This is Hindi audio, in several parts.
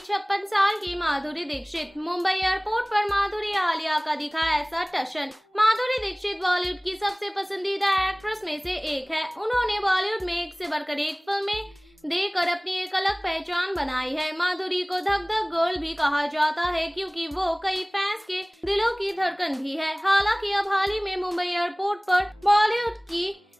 छप्पन साल की माधुरी दीक्षित। मुंबई एयरपोर्ट पर माधुरी आलिया का दिखा ऐसा टशन। माधुरी दीक्षित बॉलीवुड की सबसे पसंदीदा एक्ट्रेस में से एक है। उन्होंने बॉलीवुड में एक से बढ़कर एक फ़िल्में देकर अपनी एक अलग पहचान बनाई है। माधुरी को धक धक गर्ल भी कहा जाता है, क्योंकि वो कई फैंस के दिलों की धड़कन भी है। हालाँकि अब हाल ही में मुंबई एयरपोर्ट पर बॉलीवुड की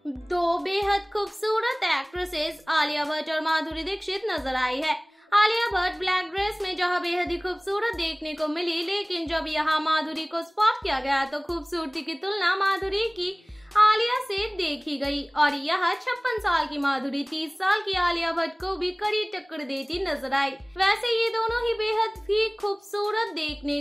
दो बेहद खूबसूरत एक्ट्रेसेस आलिया भट्ट और माधुरी दीक्षित नज़र आई है। आलिया भट्ट ब्लैक ड्रेस में जहाँ बेहद ही खूबसूरत देखने को मिली, लेकिन जब यहाँ माधुरी को स्पॉट किया गया तो खूबसूरती की तुलना माधुरी की आलिया से देखी गई। और यह छप्पन साल की माधुरी, तीस साल की आलिया भट्ट को भी कड़ी टक्कर देती नज़र आई। वैसे ये दोनों ही बेहद ही खूबसूरत देखने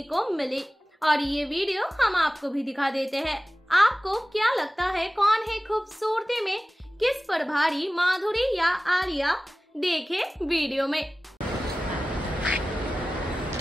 को मिले। और ये वीडियो हम आपको भी दिखा देते हैं। आपको क्या लगता है, कौन है खूबसूरती में किस पर भारी माधुरी या आलिया देखे वीडियो में?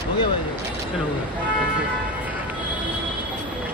हो गया भाई? चलो हो गया।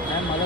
मॅम मला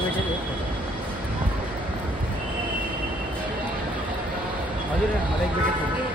हजुर मला एक भेटेल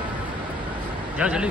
जाओ जल्दी।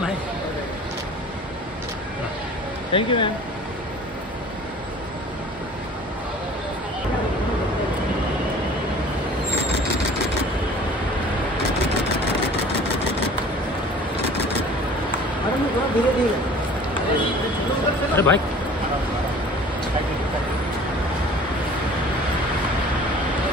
माय थँक्यू मॅम अरे भाई।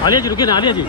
आलिया जी रुकिए ना आलिया जी।